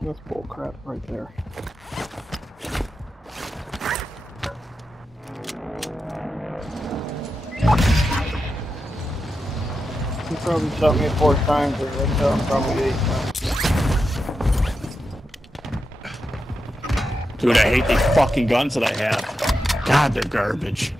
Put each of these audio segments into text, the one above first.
That's bullcrap right there. He probably shot me four times, or I shot him probably eight times. Dude, I hate these fucking guns that I have. God, they're garbage.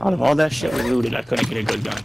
Out of all that shit we looted, I couldn't get a good gun.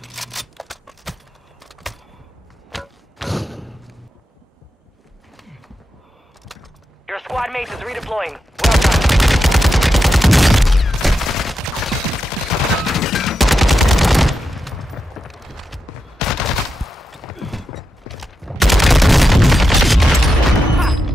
Your squad mate is redeploying. Well done.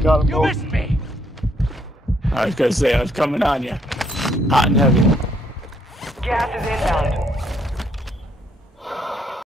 Got him You both. missed me! I was gonna say, I was coming on you. Hot and heavy. Gas is inbound.